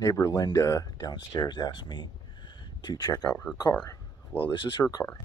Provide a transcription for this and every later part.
Neighbor Linda downstairs asked me to check out her car. Well, this is her car.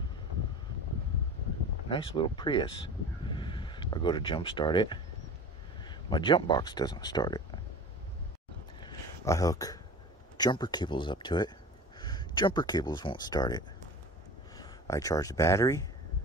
Nice little Prius. I go to jump start it. My jump box doesn't start it. I hook jumper cables up to it. Jumper cables won't start it. I charge the battery,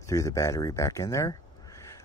threw the battery back in there.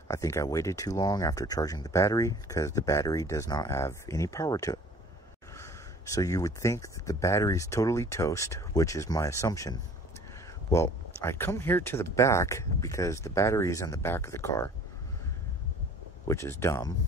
I think I waited too long after charging the battery because the battery does not have any power to it. So you would think that the battery is totally toast, which is my assumption. Well, I come here to the back because the battery is in the back of the car, which is dumb.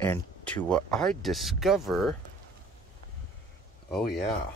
And to what I discover, oh yeah,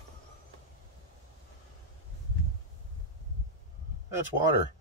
that's water.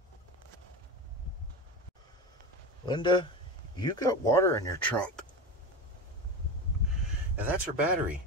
Linda, you got water in your trunk. And that's her battery,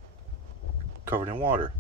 covered in water.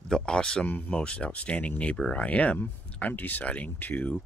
The awesome, most outstanding neighbor I am, I'm deciding to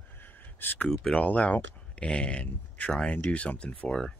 scoop it all out and try and do something for her.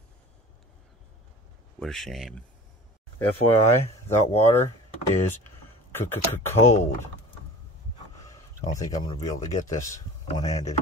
What a shame. FYI, that water is c-c-cold I don't think I'm going to be able to get this one-handed.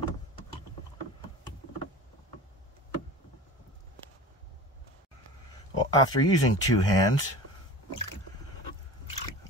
Well, after using two hands,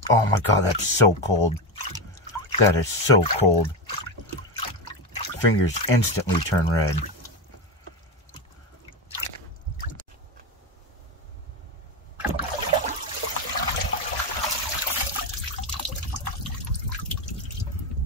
oh my God, that's so cold. That is so cold. Fingers instantly turn red.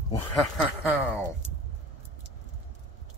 Wow.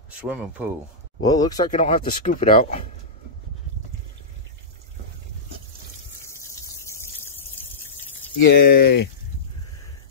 Swimming pool. Well, it looks like I don't have to scoop it out. Yay.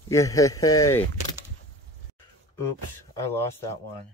Yay. Oops, I lost that one.